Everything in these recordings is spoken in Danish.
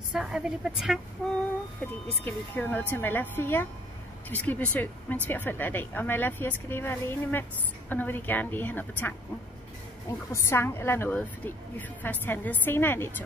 så er vi lige på tanken, fordi vi skal lige købe noget til Malla 4. Vi skal lige besøge mine svigerforældre i dag, og Malla 4 skal lige være alene imens, og nu vil de gerne lige have noget på tanken. En croissant eller noget, fordi vi først handlede senere i Netto.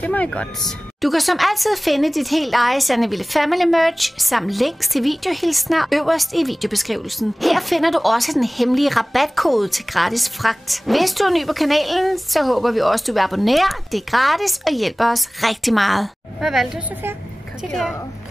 Det må I godt. Du kan som altid finde dit helt eget Sandeville Family Merch samt links til videohilsner øverst i videobeskrivelsen. Her finder du også den hemmelige rabatkode til gratis fragt. Hvis du er ny på kanalen, så håber vi også, du vil abonnere. Det er gratis og hjælper os rigtig meget. Hvad valgte du, Sofia?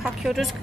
Kakio. du skal...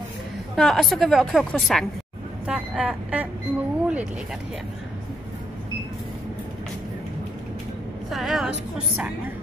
Nå, og så kan vi også køre croissant. Der er alt muligt lækkert her. Der er også croissanter.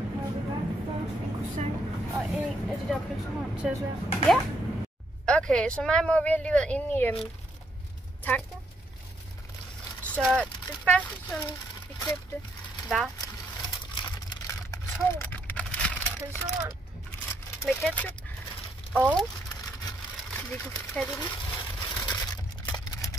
Og en af de der pølsehorn til at svære. Ja. Okay, så mig må vi har lige været inde i øhm, tanken. Så det første, som vi købte, var to pølsehorn med ketchup og vi kunne få fat i dem.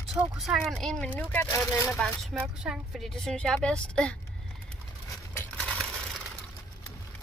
To croissanter, en med nougat, og den anden er bare en smørcroissant, fordi det synes jeg er bedst.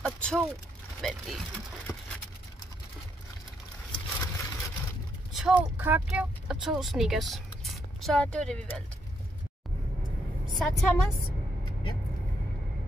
Og to, lige. To Cocktail og to Snickers. Så det var det, vi valgte. Så Thomas, Ja,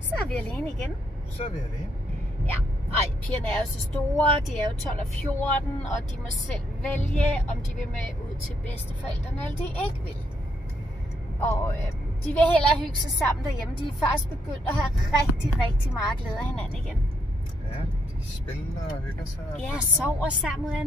så er vi alene igen. så er vi alene. Ja, ej, pigerne er jo så store, de er jo 12 og 14, og de må selv vælge, om de vil med ud til bedsteforældrene, eller de ikke vil. Og øh, de vil hellere hygge sig sammen derhjemme. De er faktisk begyndt at have rigtig, rigtig meget glæde af hinanden igen. Ja, spiller og hygger sig. Ja, sover sammen ud af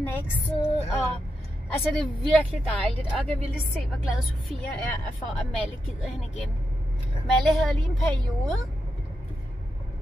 Ja. og altså det er virkelig dejligt. Og jeg vil lige se, hvor glad Sofia er for, at Malle gider hende igen. Malle havde lige en periode.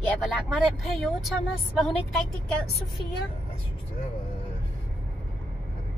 Ja, hvor lang var den periode, Thomas? Var hun ikke rigtig gad, Sofia? Jeg synes, det har været...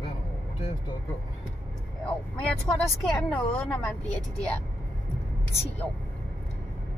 Nogle år, det har stået på? Jo, men jeg tror, der sker noget, når man bliver de der 10 år.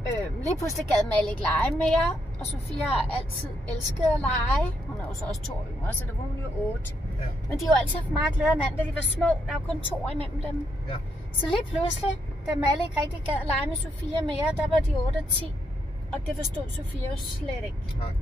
Øhm, lige pludselig gad Malle ikke lege mere, og Sofia har altid elsket at lege. Hun er jo så også to år yngre, så der var hun jo 8. Ja. Men de har jo altid haft meget glæde af hinanden, da de var små. Der er jo kun to år imellem dem. Ja. Så lige pludselig, da Malle ikke rigtig gad at lege med Sofia mere, der var de 8 og 10. Og det forstod Sofia jo slet ikke. Nej.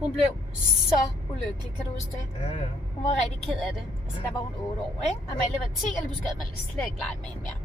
Hun blev så ulykkelig, kan du huske det? Ja, ja. Hun var rigtig ked af det. Altså, der var hun 8 år, ikke? Og Malle var 10, og lige pludselig gad Malle slet ikke lege med hende mere.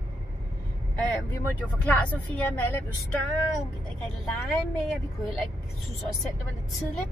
Øh, vi måtte jo forklare Sofia, at Malle blev større, hun gider ikke rigtig lege mere. Vi kunne heller ikke, synes også selv, det var lidt tidligt.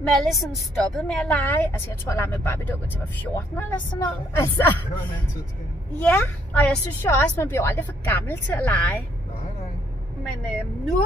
Malle sådan stoppede med at lege. Altså, jeg tror, jeg legede med Barbie dukker til jeg var 14 eller sådan noget. Altså, Det var en anden tid til. ja. Og jeg synes jo også, man bliver aldrig for gammel til at lege. Nej, nej. Men øh, nu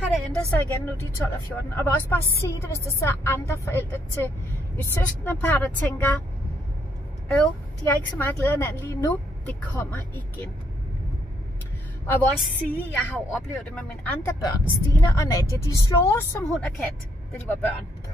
har det ændret sig igen, nu de er 12 og 14. Og jeg vil også bare sige det, hvis der så er andre forældre til et søskendepar, der tænker, øv, de har ikke så meget glæde af hinanden lige nu. Det kommer igen. Og jeg vil også sige, at jeg har jo oplevet det med mine andre børn, Stine og Nadia. De slog som hund og kat, da de var børn. Ja.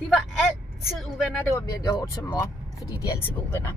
De var altid uvenner. Det var virkelig hårdt som mor, fordi de altid var uvenner.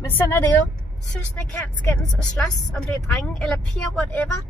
Men sådan er det jo. Søskende kan skændes og slås, om det er drenge eller piger, whatever.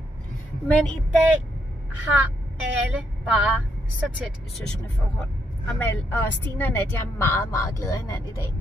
Men i dag har alle bare så tæt søskende forhold. Og, Mal, og Stine og Nadia har meget, meget glæde af hinanden i dag.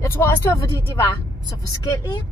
Jeg tror også, det var fordi, de var så forskellige.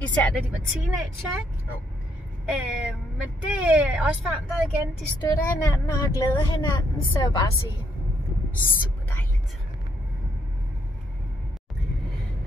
Især da de var teenager, ikke? Øh, men det er også der igen. De støtter hinanden og har glæde af hinanden, så jeg vil bare sige, super dejligt.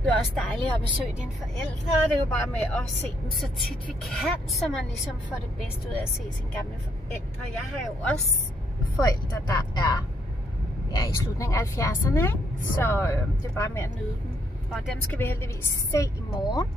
Det er også dejligt at besøge dine forældre. Det er jo bare med at se dem så tit vi kan, så man ligesom får det bedste ud af at se sine gamle forældre. Jeg har jo også forældre, der er ja, i slutningen af 70'erne, ikke? så øh, det er bare med at nyde dem. Og dem skal vi heldigvis se i morgen,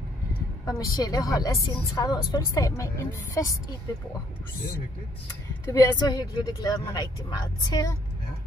hvor Michelle holder sin 30-års fødselsdag med en fest i et beboerhus. Det er. Det bliver så hyggeligt, det glæder mig rigtig meget til.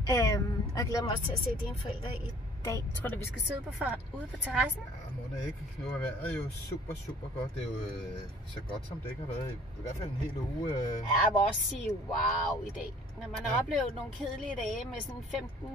Ja. Øhm, og jeg glæder mig også til at se dine forældre i dag. Tror du, vi skal sidde på for, ude på terrassen? Ja, må det ikke. Nu er vejret jo super, super godt. Det er jo øh, så godt, som det ikke har været i, i hvert fald en hel uge. Øh. Jeg vil også sige wow i dag. Når man har Ja. oplevet nogle kedelige dage med sådan 15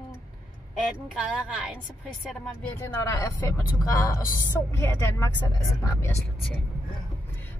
18 grader regn, så prissætter man virkelig, når der er 25 grader og sol her i Danmark, så er det altså bare med at slå til.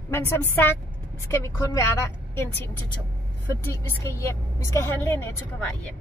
Men som sagt, skal vi kun være der en time til to. Fordi vi skal hjem. Vi skal handle i Netto på vej hjem.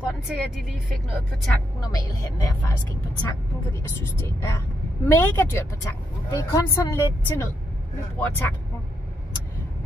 Grunden til, at de lige fik noget på tanken, normalt handler jeg faktisk ikke på tanken, fordi jeg synes, det er mega dyrt på tanken. Det er kun sådan lidt til nød, vi bruger tanken.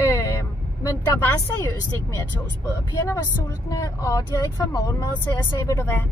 Øh, Men der var seriøst ikke mere toastbrød, og pigerne var sultne, og de havde ikke fået morgenmad, så jeg sagde, ved du hvad,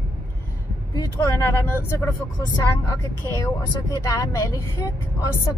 bydrøner derned, så kan du få croissant og kakao, og så kan der Malle hygge, og så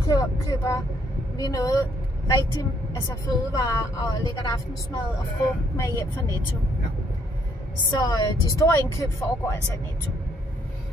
køber vi noget rigtig altså fødevarer og lækkert aftensmad og frugt med hjem fra Netto. Ja. Så øh, de store indkøb foregår altså i Netto.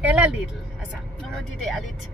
Eller Lidl, altså nogle af de der lidt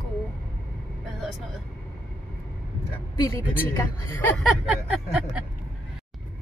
gode, hvad hedder sådan noget, Ja. billige butikker. Billige- billige butikker,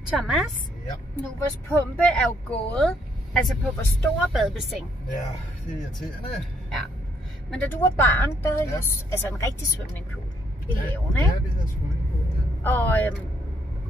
Thomas, ja. nu vores pumpe er jo gået, altså på vores store badebassin. ja, det er irriterende. Ja. Men da du var barn, der havde Ja. ja. jeg altså en rigtig swimmingpool i Ja, haven, Ja, ikke? vi havde swimmingpool, ja. Og øhm,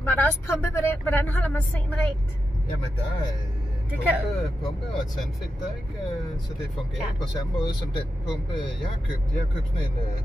var der også pumpe på den? Hvordan holder man sen rent? Jamen, der er en Det pumpe, kan- pumpe og et sandfilter, ikke? Øh, Så det fungerer Ja. på samme måde som den pumpe, jeg har købt. Jeg har købt sådan en... øh,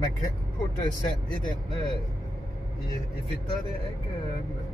Man kan putte øh, sand i den øh, i, i filteret der, ikke?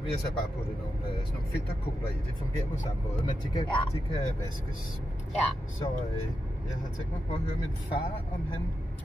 Vi har så bare puttet nogle, øh, sådan nogle filterkugler i. Det fungerer på samme måde, men de kan, Ja. de kan vaskes. Ja. Så øh, jeg havde tænkt mig at prøve at høre min far, om han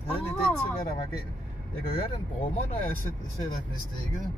havde lidt idé til, hvad der var galt. Jeg kan høre, den brummer, når jeg sæt- sætter den i stikket.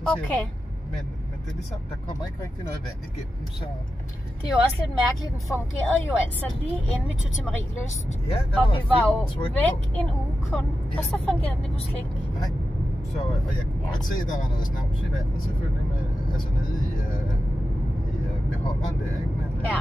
Så Okay. jeg, men, men det er ligesom, der kommer ikke rigtig noget vand igennem, så... Det er jo også lidt mærkeligt. Den fungerede jo altså lige inden vi tog til Marie Lyst. Ja, der Og vi var jo væk På. en uge kun. Ja. Og så fungerede den lige pludselig ikke. Nej. Så, og jeg kunne godt se, at der var noget snavs i vandet selvfølgelig, med, altså nede i, øh, i øh, beholderen der, ikke? Men øh, Ja,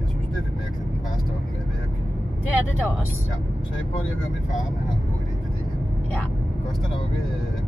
jeg synes, det er lidt mærkeligt, at den bare stopper med virke. det er det da også. Ja, så jeg prøver lige at høre min far, om han har en god idé til det her. Ja. Det koster nok øh,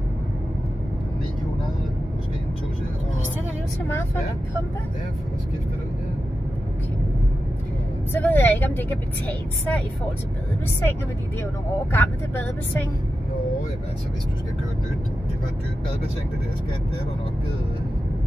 900, måske en tusse. Og, Så er det alligevel så meget for Ja. en pumpe. Ja, for at skifte det ud, ja. Okay. Så, ved jeg ikke, om det kan betale sig i forhold til badebassinet, fordi det er jo nogle år gammelt, det badebassin. Nå, jamen altså, hvis du skal købe et nyt, det var dyrt badebassin, det der skat, det har du nok givet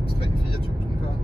3-4.000 for.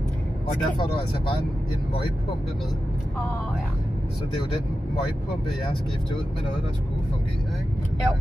Og der får du altså bare en, en møgpumpe med. Åh, oh, ja. Så det er jo den møgpumpe, jeg har skiftet ud med noget, der skulle fungere, ikke? Jo.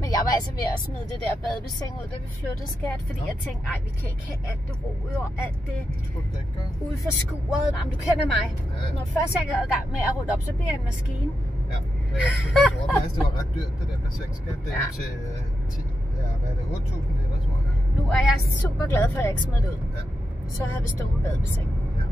Men jeg var altså ved at smide det der badebassin ud, da vi flyttede skat, fordi Nå. jeg tænkte, nej, vi kan ikke have alt det rod og alt det ude for skuret. Nej, men du kender mig. Ja. Når først jeg går i gang med at rydde op, så bliver jeg en maskine. Ja, jeg, tror faktisk, det var ret dyrt, det der bassinskat. Det er Ja. til øh, 10, ja, hvad er det, 8.000 liter, tror jeg. Nu er jeg super glad for, at jeg ikke smed det ud. Ja. Så havde vi stået med badebassin. Ja.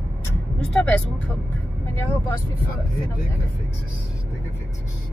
Nu står vi altså uden pump, men jeg håber også, vi får Ja, det, finder ud det af kan det. fikses. Det kan fikses.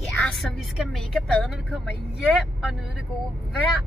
Ja, så vi skal mega bade, når vi kommer hjem og nyde det gode vejr.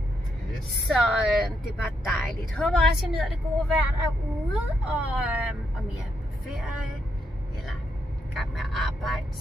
Yes. Så øh, det er bare dejligt. Håber også, at I nyder det gode vejr derude, og øh, om I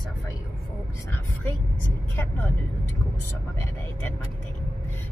så får I jo forhåbentlig snart fri, så I kan noget nyde det gode sommervejr, der i Danmark i dag.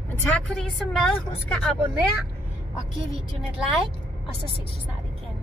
Men tak fordi I så med. Husk at abonnere og give videoen et like, og så ses vi snart igen.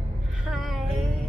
Hej!